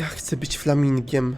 Ja chcę być flamingiem.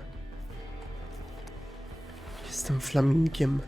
Jestem flamingiem.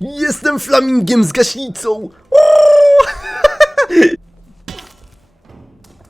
Jestem flamingiem z gaśnicą!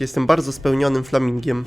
Jestem bardzo spełnionym flamingiem.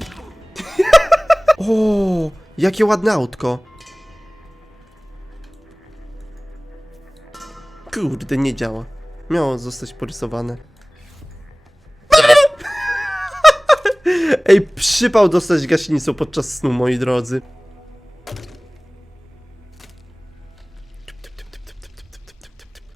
o, jakie ładne autko. Kurde, nie działa. Miało zostać porysowane. Ej, przypał dostać gaśnicą podczas snu, moi drodzy.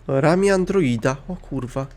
Rami androida. O kurwa.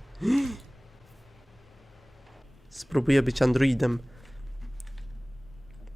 Spróbuję być androidem.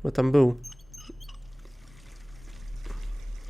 Bo tam był.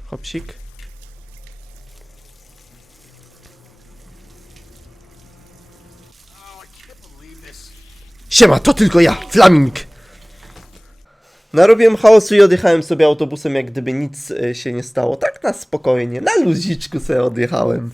Hopsik. Siema, to tylko ja, Flaming! Narobiłem chaosu i odjechałem sobie autobusem, jak gdyby nic e, się nie stało. Tak na spokojnie, na luziczku sobie odjechałem.